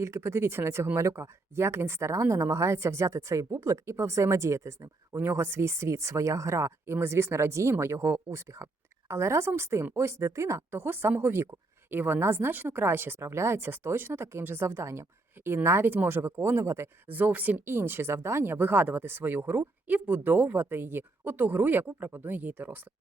Тільки подивіться на цього малюка, як він старанно намагається взяти цей бублик і повзаємодіяти з ним. У нього свій світ, своя гра, і ми, звісно, радіємо його успіхам. Але разом з тим, ось дитина того самого віку, і вона значно краще справляється з точно таким же завданням, і навіть може виконувати зовсім інші завдання, вигадувати свою гру і вбудовувати її у ту гру, яку пропонує їй дорослий.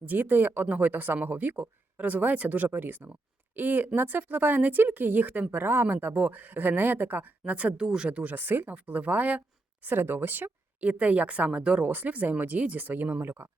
Діти одного й того самого віку розвиваються дуже по-різному. І на це впливає не тільки їх темперамент або генетика, на це дуже-дуже сильно впливає середовище і те, як саме дорослі взаємодіють зі своїми малюками.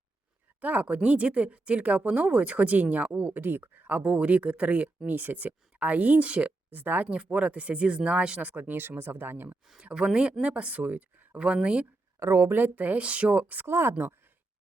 Так, одні діти тільки опановують ходіння у рік або у рік і три місяці, а інші здатні впоратися зі значно складнішими завданнями. Вони не пасують, вони роблять те, що складно.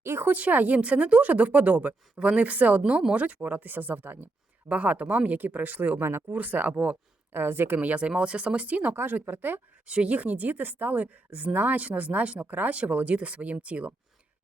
І хоча їм це не дуже до вподоби, вони все одно можуть впоратися з завданням. Багато мам, які пройшли у мене курси або е, з якими я займалася самостійно, кажуть про те, що їхні діти стали значно значно краще володіти своїм тілом.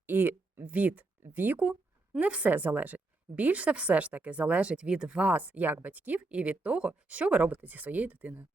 І від віку не все залежить. Більше все ж таки залежить від вас, як батьків, і від того, що ви робите зі своєю дитиною.